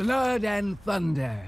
Blood and thunder.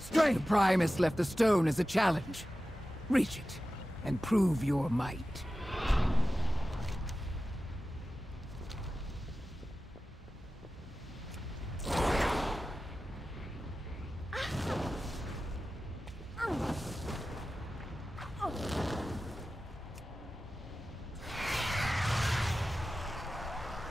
Strength Primus left the stone as a challenge. Reach it, and prove your might.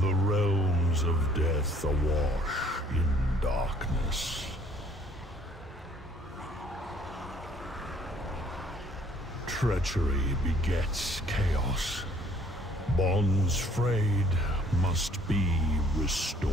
The of death awash in darkness. Treachery begets chaos. Bonds frayed must be restored.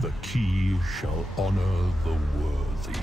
The key shall honor the worthy.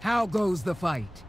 How goes the fight?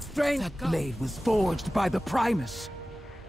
Strange that blade was forged by the Primus.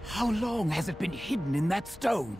How long has it been hidden in that stone?